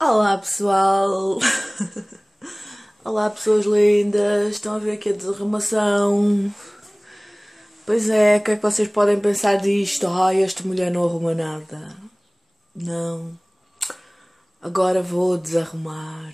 Olá pessoal! Olá pessoas lindas! Estão a ver aqui a desarrumação? Pois é, o que é que vocês podem pensar disto? Ai, esta mulher não arruma nada. Não. Agora vou desarrumar.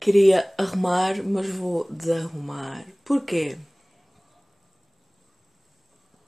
Queria arrumar, mas vou desarrumar. Porquê?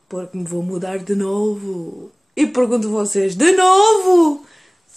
Porque me vou mudar de novo. E pergunto vocês, de novo?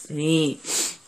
Sim,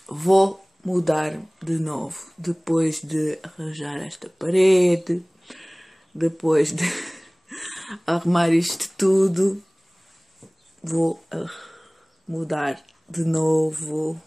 vou mudar de novo. Depois de arranjar esta parede, depois de arrumar isto tudo, vou mudar de novo.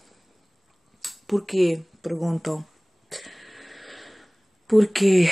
Porquê? Perguntam. Porque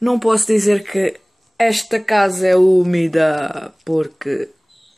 não posso dizer que esta casa é úmida, porque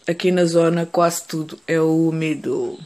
aqui na zona quase tudo é úmido.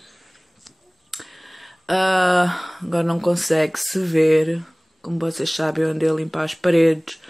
Uh, agora não consegue se ver, como vocês sabem, onde eu limpar as paredes.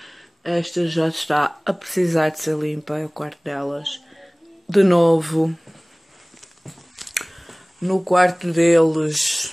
Esta já está a precisar de ser limpa, é o quarto delas. De novo, no quarto deles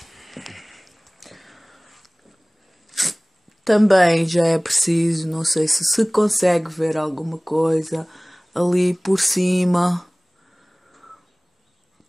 também já é preciso, não sei se se consegue ver alguma coisa ali por cima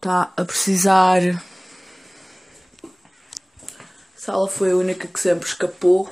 está a precisar. A sala foi a única que sempre escapou.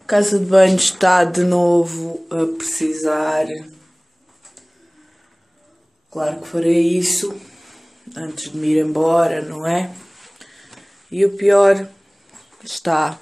A casa de banho está de novo a precisar. Claro que farei isso antes de me ir embora, não é? E o pior está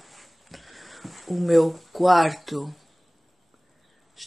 o meu quarto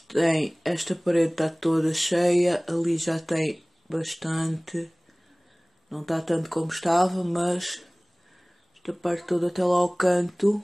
tem esta parede está toda cheia, ali já tem bastante, não está tanto como estava, mas esta parte toda até lá ao canto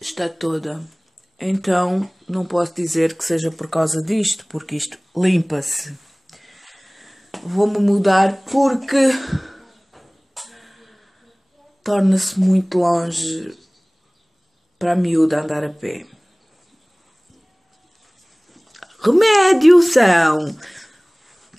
está toda. Então não posso dizer que seja por causa disto, porque isto limpa-se. Vou-me mudar porque torna-se muito longe para a miúda andar a pé. Remédio são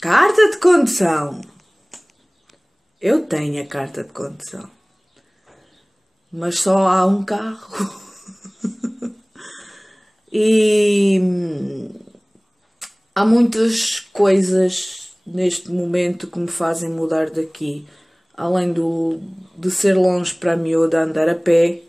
carta de condução. Eu tenho a carta de condução, mas só há um carro. e hum, há muitas coisas neste momento que me fazem mudar daqui. Além do, de ser longe para a miúda andar a pé,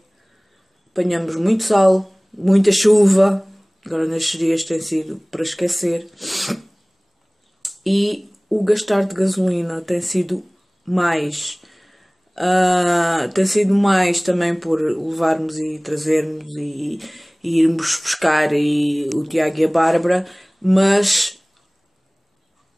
apanhamos muito sol, muita chuva, Agora nestes dias tem sido para esquecer. E o gastar de gasolina tem sido mais. Uh, tem sido mais também por levarmos e trazermos e, e irmos buscar e, o Tiago e a Bárbara, mas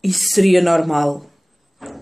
isso seria normal,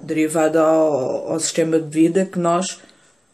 derivado ao, ao sistema de vida que nós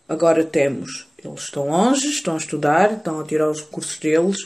agora temos. Eles estão longe, estão a estudar, estão a tirar os cursos deles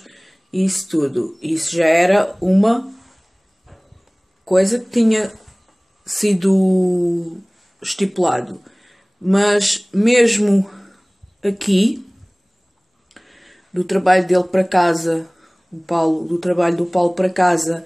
isso tudo. Isso já era uma coisa que tinha sido estipulado. Mas mesmo aqui, do trabalho dele para casa, o Paulo, do trabalho do Paulo para casa,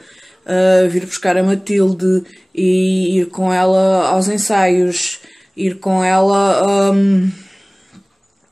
vir buscar a Matilde e ir com ela aos ensaios, ir com ela um,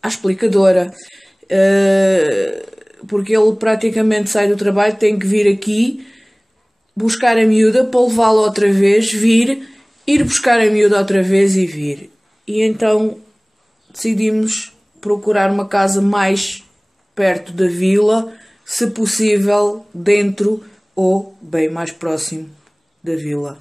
à explicadora. Uh, porque ele praticamente sai do trabalho, tem que vir aqui buscar a miúda para levá-la outra vez, vir, ir buscar a miúda outra vez e vir. E então decidimos procurar uma casa mais perto da vila, se possível dentro ou bem mais próximo da vila.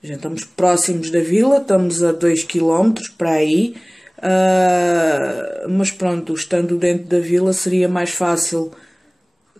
Já estamos próximos da vila, estamos a 2 km para aí, uh, mas pronto, estando dentro da vila seria mais fácil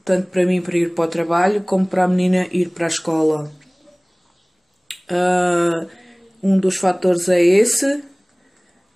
tanto para mim para ir para o trabalho como para a menina ir para a escola. Uh, um dos fatores é esse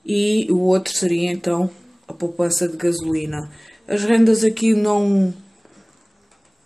e o outro seria então a poupança de gasolina. As rendas aqui não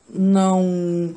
não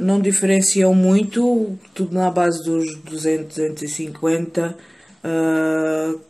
não diferenciam muito, tudo na base dos 200, 250. Uh,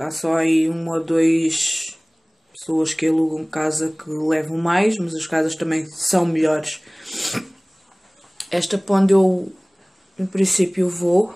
há só aí um ou dois pessoas que alugam casa que levam mais, mas as casas também são melhores. esta ponte eu, em princípio, vou.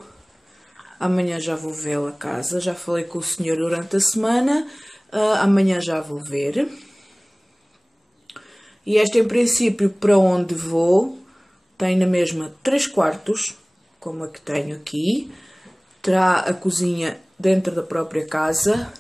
Amanhã já vou vê-la a casa. Já falei com o senhor durante a semana. Uh, amanhã já vou ver. E esta, em princípio, para onde vou, tem na mesma 3 quartos, como a que tenho aqui. Terá a cozinha dentro da própria casa.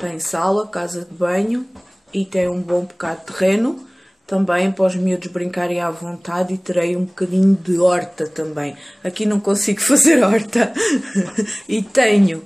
Tem sala, casa de banho e tem um bom bocado de terreno também para os miúdos brincarem à vontade e terei um bocadinho de horta também. Aqui não consigo fazer horta e tenho,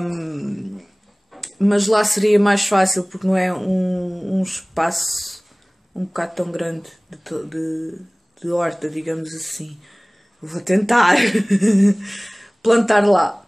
um, mas lá seria mais fácil porque não é um, um espaço um bocado tão grande de, de, de horta, digamos assim. Vou tentar plantar lá.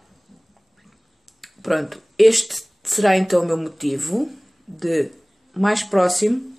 Pronto, este será então o meu motivo de mais próximo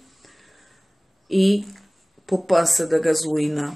e poupança da gasolina.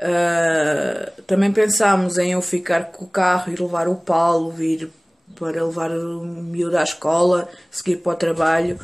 Uh, também pensámos em eu ficar com o carro e levar o Paulo, vir para levar o miúdo à escola, seguir para o trabalho.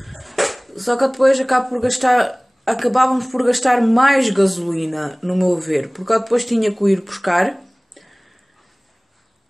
Só que depois acabo por gastar, acabávamos por gastar mais gasolina, no meu ver, porque depois tinha que ir buscar,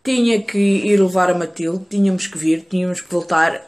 tinha que ir levar a Matilde, tínhamos que vir, tínhamos que voltar.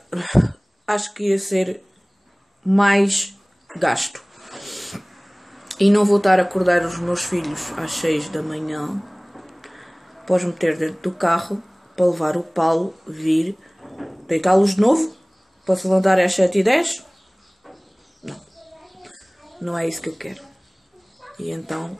Acho que ia ser mais gasto. E não vou estar a acordar os meus filhos às 6 da manhã os meter dentro do carro para levar o Paulo, vir, deitá-los de novo se levantar às 7 e 10 Não. Não é isso que eu quero. E então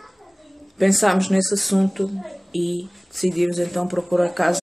pensámos nesse assunto e decidimos então procurar casa.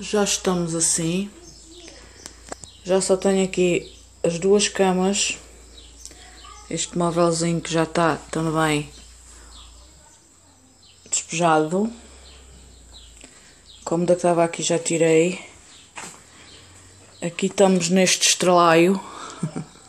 Já estamos assim já só tenho aqui as duas camas. Este móvelzinho que já está também despejado. Como da que estava aqui já tirei. Aqui estamos neste estrelaio.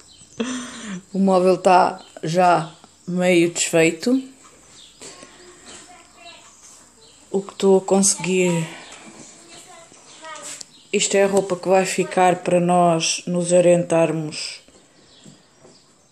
o móvel está já meio desfeito. O que estou a conseguir isto é a roupa que vai ficar para nós nos orientarmos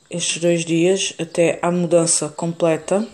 estes dois dias até à mudança completa.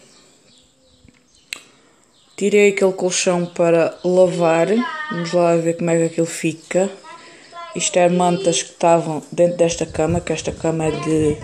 Tirei aquele colchão para lavar. Vamos lá ver como é que aquilo fica. Isto é mantas que estavam dentro desta cama, que esta cama é de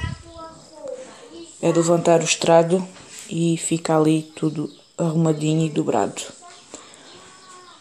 é de levantar o estrado e fica ali tudo arrumadinho e dobrado.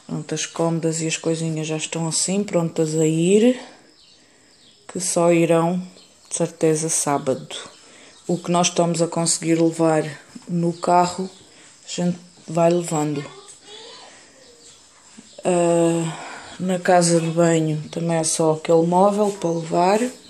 Pronto, as cômodas e as coisinhas já estão assim, prontas a ir, que só irão, de certeza, sábado. O que nós estamos a conseguir levar no carro, a gente vai levando. Uh, na casa de banho também é só aquele móvel para levar.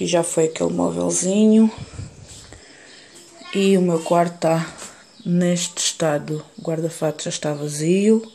Aqui já foi aquele móvelzinho. E o meu quarto está neste estado. O guarda-fato já está vazio.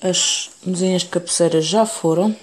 As mesinhas de cabeceira já foram.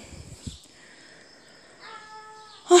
a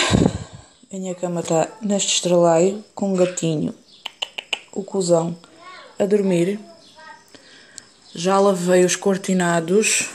minha cama está neste estrelaio com um gatinho, o cozão, a dormir. Já lavei os cortinados.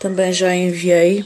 Também já enviei.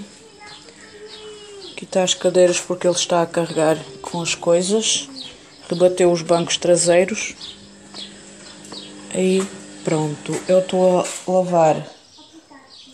Aqui está as cadeiras porque ele está a carregar com as coisas. Rebateu os bancos traseiros. Aí pronto, eu estou a lavar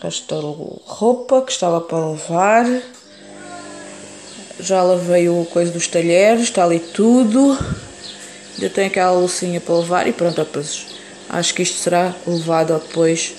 esta roupa que estava para lavar. Já lavei o coisa dos talheres, está ali tudo. Ainda tenho aquela lucinha para lavar e pronto, depois acho que isto será levado depois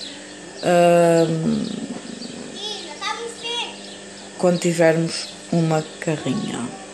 quando tivermos uma carrinha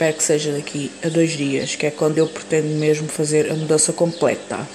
espero que seja daqui a dois dias, que é quando eu pretendo mesmo fazer a mudança completa.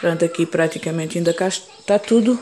Pronto, aqui praticamente ainda cá está tudo.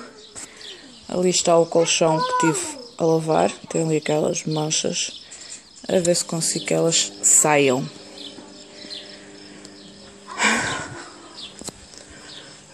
Ali está o colchão que tive a lavar, tem ali aquelas manchas, a ver se consigo que elas saiam.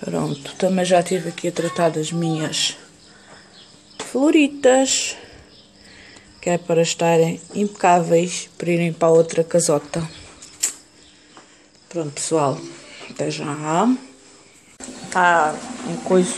Pronto, também já tive aqui a tratar das minhas floritas que é para estarem impecáveis para irem para outra casota. Pronto, pessoal, até já. Tá um coisa.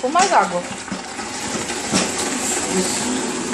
Pôr mais água. Isso.